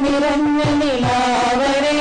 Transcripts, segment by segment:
நிறந்த நிலாவரே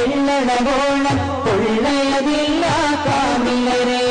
எல்லட கோணம் கொள்ளையதில்லா காமிலரே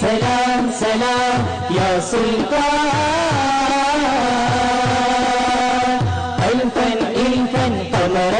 சலாம் சலாம் யா சுல்தான். அல்பன் இல்பன் கமர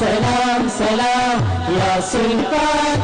சலாம் சலாம் யா சுல்தான்.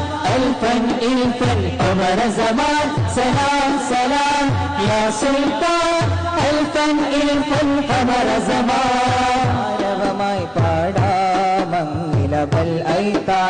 انت القمر زمان سلام سلام يا سلطان الفن انت القمر زمان ആരവമായി പാടാ മംഗില ബൽ ഐത്താ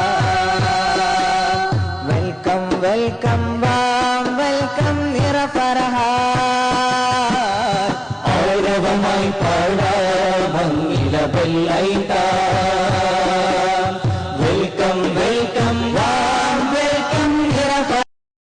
വെൽക്കം വെൽക്കം വാം വെൽക്കം നിറ ഫർഹ ആരവമായി പാടാ മംഗില ബൽ ഐത്താ